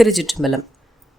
திருச்சிற்றம்பலம்.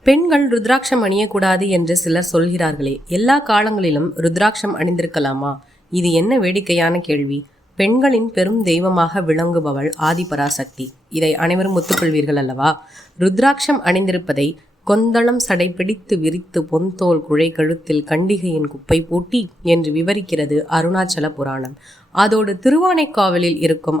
பெண்கள் ருத்ராட்சம் அணியக்கூடாது என்று சிலர் சொல்கிறார்களே எல்லா காலங்களிலும் ருத்ராட்சம் அணிந்திருக்கலாமா? இது என்ன வேடிக்கையான கேள்வி. பெண்களின் பெரும் தெய்வமாக விளங்குபவள் ஆதிபராசக்தி. இதை அனைவரும் ஒத்துக்கொள்வீர்கள் அல்லவா? ருத்ராட்சம் அணிந்திருப்பதை கொந்தளம் சடைபிடித்து விரித்து பொன்தோல் குழை கழுத்தில் கண்டிகையின் குப்பை பூட்டி என்று விவரிக்கிறது அருணாச்சல புராணம். அதோடு திருவானைக்காவலில் இருக்கும்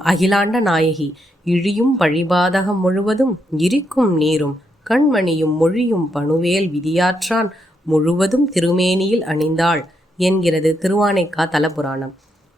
அகிலாண்ட நாயகி இழியும் பழிபாதகம் முழுவதும் இருக்கும் நீரும் கண்மணியும் மொழியும் பணுவேல் விதியாற்றான் முழுவதும் திருமேனியில் அணிந்தாள் என்கிறது திருவானைக்கா தலபுராணம்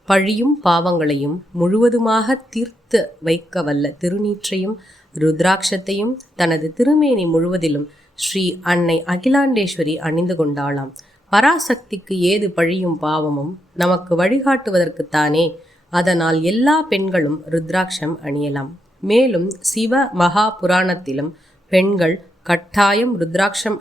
பழியும் பாவங்களையும் முழுவதுமாக தீர்த்து வைக்க வல்ல திருநீற்றையும் ருத்ராட்சத்தையும் தனது திருமேனி முழுவதிலும் ஸ்ரீ அன்னை அகிலாண்டேஸ்வரி அணிந்து கொண்டாளாம். பராசக்திக்கு ஏது பழியும் பாவமும் நமக்கு வழிகாட்டுவதற்குத்தானே அதனால் எல்லா பெண்களும் ருத்ராட்சம் அணியலாம். மேலும் சிவ மகா புராணத்திலும் பெண்கள் கட்டாயம் ருத்ராட்சம்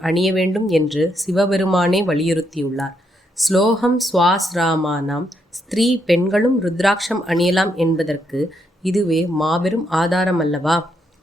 அணிய வேண்டும் என்று சிவபெருமானே வலியுறுத்தியுள்ளார். ஸ்லோகம் சுவாஸ்ராமானாம். ஸ்திரீ பெண்களும் ருத்ராட்சம் அணியலாம் என்பதற்கு இதுவே மாபெரும் ஆதாரம் அல்லவா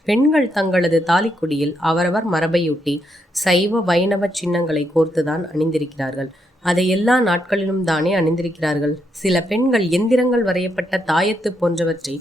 பெண்கள் தங்களது தாலிக்குடியில் அவரவர் மரபையொட்டி சைவ வைணவ சின்னங்களை கோர்த்துதான் அணிந்திருக்கிறார்கள். அதை எல்லா நாட்களிலும் தானே அணிந்திருக்கிறார்கள். சில பெண்கள் எந்திரங்கள் வரையப்பட்ட தாயத்து போன்றவற்றை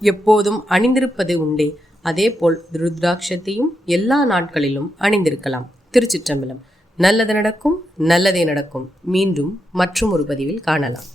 எப்போதும் அணிந்திருப்பது உண்டே. அதேபோல் ருத்ராட்சத்தையும் எல்லா நாட்களிலும் அணிந்திருக்கலாம். திருச்சிற்றம்பலம். நல்லது நடக்கும் நல்லதே நடக்கும். மீண்டும் மற்றும் ஒரு பதிவில் காணலாம்.